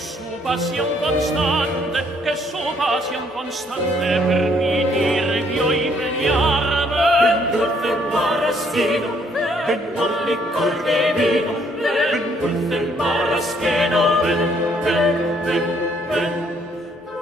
su passion constante, che su passion constante per mi dire di oi vegliarme. Dulce maraschino, ben non licor di vino, ben dulce il maraschino, ben, ben, ben, ben.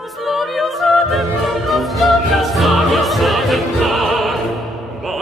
Us gloriosa tempo, us gloriosa tempo,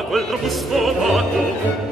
quel robusto vato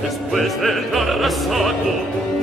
después del carrasaco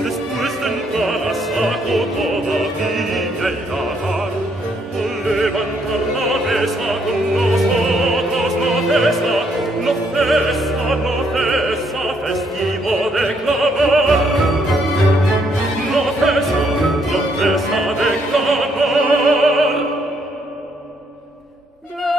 después del carrasaco todavía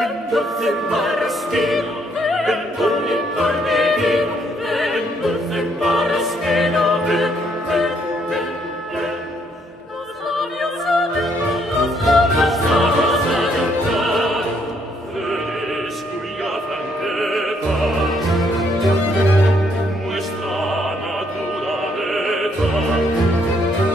en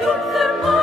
Dulce